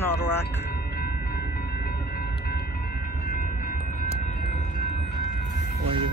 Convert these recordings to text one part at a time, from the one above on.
done auto rack. Why you?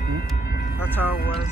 Hmm? That's how it was.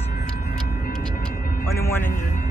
Only one engine.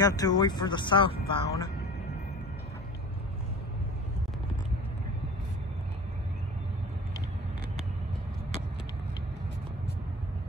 We have to wait for the southbound.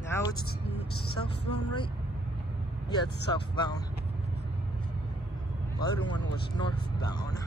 Now it's southbound, right? Yeah, it's southbound. The other one was northbound.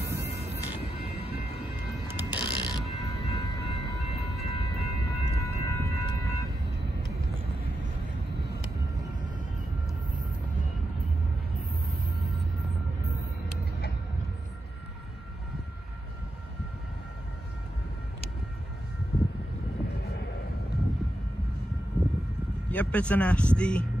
Yep, it's an SD.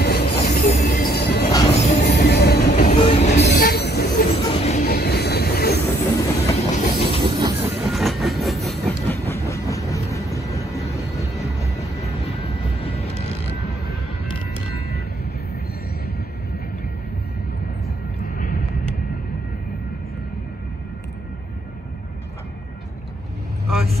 Oh, it's,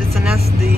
it's, an SD.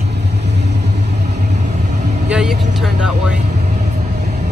Yeah, you can turn that way.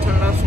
Turn left.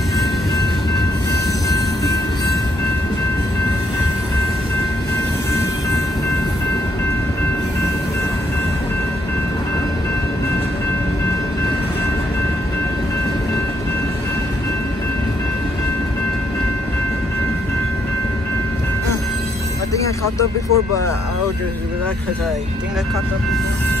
Caught up before, but I'll just relax because I think I caught up before.